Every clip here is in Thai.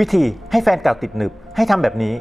วิธีให้แฟนเก่าติดหนึบให้ทำแบบนี้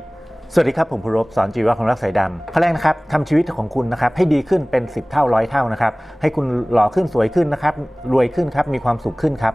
สวัสดีครับผมภูรบสอนจีวะของรักสายดำข้อแรกนะครับทำชีวิตของคุณนะครับให้ดีขึ้นเป็น10เท่าร้อยเท่านะครับให้คุณหล่อขึ้นสวยขึ้นนะครับรวยขึ้นครับมีความสุขขึ้นครับ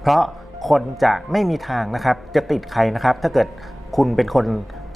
เพราะคนจะไม่มีทางนะครับจะติดใครนะครับ ถ้าเกิดคุณเป็นคน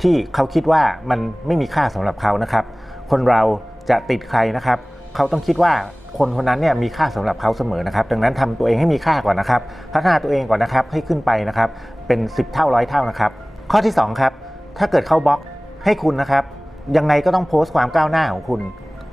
ที่เขาคิดว่ามันไม่มีค่าสำหรับเขานะครับ คนเราจะติดใครนะครับ เขาต้องคิดว่า คนคนนั้นเนี่ยมีค่าสำหรับเขาเสมอนะครับ ดังนั้นทำตัวเองให้มีค่าก่อนนะครับ พัฒนาตัวเองก่อนนะครับให้ขึ้นไปนะครับ เป็น 10 เท่าร้อยเท่านะครับ ข้อที่ 2 ครับ ถ้าเกิดเข้าบล็อกให้คุณนะครับ ยังไงก็ต้องโพสต์ความก้าวหน้าของคุณ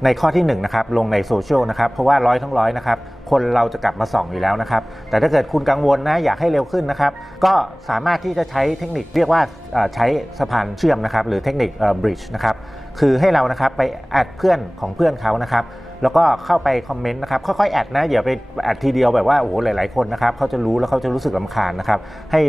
ในข้อที่1นะครับลงในโซเชียลนะครับเพราะว่าร้อยทั้งร้อยนะครับคนเราจะกลับมาส่องอยู่แล้วนะครับ แต่ถ้าเกิดคุณกังวลนะอยากให้เร็วขึ้นนะครับ ก็สามารถที่จะใช้เทคนิคเรียกว่าใช้สะพานเชื่อมนะครับ หรือเทคนิคบริดจ์นะครับคือให้เรานะครับไปแอดเพื่อนของเพื่อนเขานะครับแล้วก็เข้าไปคอมเมนต์นะครับ ค่อยๆแอดนะอย่าไปแอดทีเดียวแบบว่าโอ้โหหลายๆคนนะครับเขาจะรู้แล้วเขาจะรู้สึกลำคาญนะครับ ให้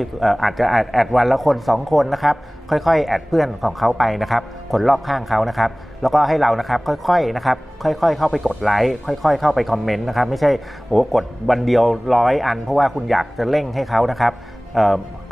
อ่าจจะแอดแอดวันละคน 2 คนนะครับ ค่อยๆ แอดเพื่อนของเขาไปนะครับคนรอบข้างเขานะครับ แล้วก็ให้เรานะครับค่อยๆนะครับค่อยๆ เข้าไปกดไลค์ค่อย ๆ เข้าไปคอมเมนต์นะครับ ไม่ใช่โอ้โหกดวันเดียวร้อยอัน เพราะว่าคุณอยากจะเร่งให้เขานะครับ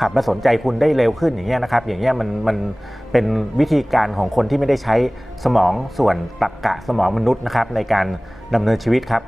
ขับมาสนใจคุณได้เร็วขึ้นอย่างเงี้ยนะครับ อย่างเงี้ยมันมันเป็นวิธีการของคนที่ไม่ได้ใช้สมองส่วนตรรกะสมองมนุษย์นะครับในการดำเนินชีวิตครับ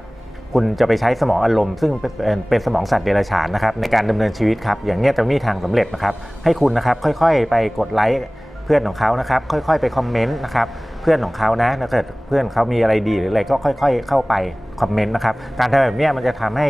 คุณจะไปใช้สมองอารมณ์ ซึ่งเป็นเป็นสมองสัตว์เดรัจฉานนะครับในการดำเนินชีวิตครับ อย่างเนี้ยจะมีทางสำเร็จนะครับ ให้คุณนะครับค่อยๆ ไปกดไลค์เพื่อนของเขานะครับ ค่อยๆ ไปคอมเมนต์นะครับเพื่อนของเขานะถ้าเกิดเพื่อนเขามีอะไรดีหรืออะไรก็ค่อย ๆ เข้าไปคอมเมนต์นะครับการทำแบบเนี้ยมันจะทำให้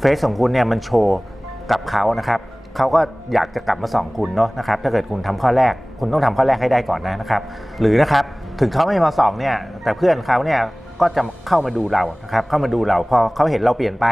เฟซของคุณเนี่ยมันโชว์กับเขานะครับ เขาก็อยากจะกลับมาส่องคุณเนาะนะครับถ้าเกิดคุณทำข้อแรก คุณต้องทำข้อแรกให้ได้ก่อนนะนะครับ หรือนะครับถึงเขาไม่มาส่องเนี่ยแต่เพื่อนเขาเนี่ยก็จะเข้ามาดูเรานะครับเข้ามาดูเราพอเขาเห็นเราเปลี่ยนไป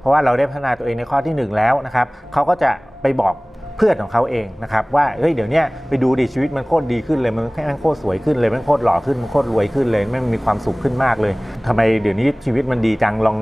เพราะว่าเราได้พัฒนาตัวเองในข้อทีหนึ่1 แล้วนะครับเขาก็จะไปบอกเพื่อนของเขาเองนะครับว่าเฮ้ยเดี๋ยวนี้ไปดูดิชีวิตมันโคตรดีขึ้นเลยมันแม่โคตรสวยขึ้นเลยมันโคตรหล่อขึ้นมันโคตรรวยขึ้นเลยม่งมีความสุขขึ้นมากเลยทำไมเดี๋ยวนี้ชีวิตมันดีจังลอง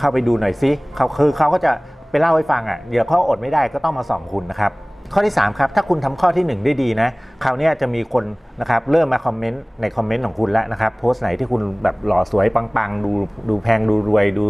เข้าไปดูหน่อยสิเขาคือเขาก็จะ ไปเล่าให้ฟังอะเดี๋ยวเขาอดไม่ได้ก็ต้องมาส่องคุณนะครับข้อที่ 3 ครับ ถ้าคุณทำข้อทีหนึ่1 ได้ดีนะคราวนี้จะมีคนนะครับเริ่มมาคอมเมนต์ในคอมเมนต์ของคุณแล้วนะครับโพสต์ไหนที่คุณแบบหล่อสวยปังๆ ดูดูแพงดูรวยดู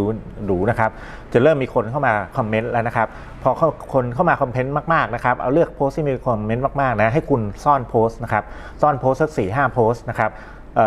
หรูนะครับจะเริ่มมีคนเข้ามาคอมเมนต์แล้วนะครับพอคนเข้ามาคอมเมนต์มากๆนะครับเอาเลือกโพสต์ที่มีคอมเมนต์มากๆนะให้คุณซ่อนโพสต์นะครับซ่อนโพสต์สักสี่ห้าโพสต์นะครับ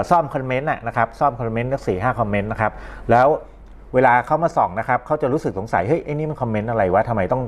ซ่อมคอมเมนต์นะครับซ่อมคอมเมนต์สักสี่ห้าคอมเมนต์นะครับแล้ว เวลาเขามาส่องนะครับเขาจะรู้สึกสงสัยเฮ้ยไอ้นี่มันคอมเมนต์อะไรวะทำไมต้อง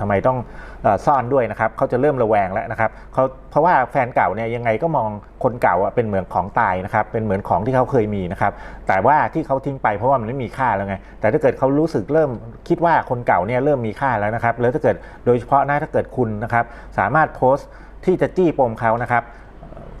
ทำไมต้องอซ่อนด้วยนะครับเขาจะเริ่มระแวงแล้วนะครับเขาเพราะว่าแฟนเก่าเนี่ยยังไงก็มองคนเก่าเป็นเหมือนของตายนะครับเป็นเหมือนของที่เขาเคยมีนะครับแต่ว่าที่เขาทิ้งไปเพราะว่ามันไม่มีค่าแล้วไงแต่ถ้าเกิดเขารู้สึกเริ่มคิดว่าคนเก่าเนี่ยเริ่มมีค่าแล้วนะครับแล้วถ้าเกิดโดยเฉพาะนะถ้าเกิดคุณนะครับสามารถโพสต์ที่จะจี้ปมเขานะครับ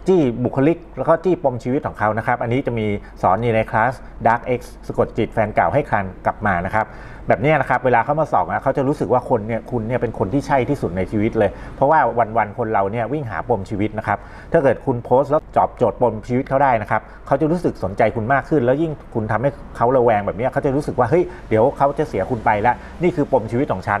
จี้บุคลิก แล้วก็จี้ปมชีวิตของเขานะครับ อันนี้จะมีสอนอยู่ในคลาส Dark X สะกดจิตแฟนเก่าให้คลานกลับมานะครับ แบบนี้นะครับเวลาเขามาสอบนะเขาจะรู้สึกว่าคนเนี่ยคุณเนี่ยเป็นคนที่ใช่ที่สุดในชีวิตเลย เพราะว่าวันๆคนเราเนี่ยวิ่งหาปมชีวิตนะครับถ้าเกิดคุณโพสต์แล้วจอบโจทย์ปมชีวิตเขาได้นะครับเขาจะรู้สึกสนใจคุณมากขึ้น แล้วยิ่งคุณทำให้เขาระแวงแบบนี้เขาจะรู้สึกว่าเฮ้ยเดี๋ยวเขาจะเสียคุณไปละนี่คือปมชีวิตของฉัน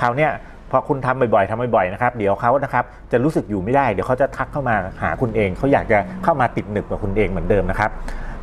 คราวเนี้ย พอคุณทำบ่อยๆทำบ่อยๆนะครับเดี๋ยวเขานะครับจะรู้สึกอยู่ไม่ได้เดี๋ยวเขาจะทักเข้ามาหาคุณเองเขาอยากจะเข้ามาติดหนึบกับคุณเองเหมือนเดิมนะครับ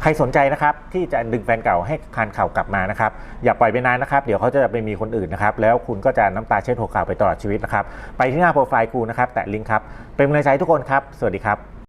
ใครสนใจนะครับที่จะดึงแฟนเก่าให้คานเข่ากลับมานะครับอย่าปล่อยไปนานนะครับเดี๋ยวเขาจะไปมีคนอื่นนะครับแล้วคุณก็จะน้ำตาเช็ดหัวข่าวไปตลอดชีวิตนะครับไปที่หน้าโปรไฟล์กูนะครับแตะลิงก์ครับเป็นกำลังใจทุกคนครับ สวัสดีครับ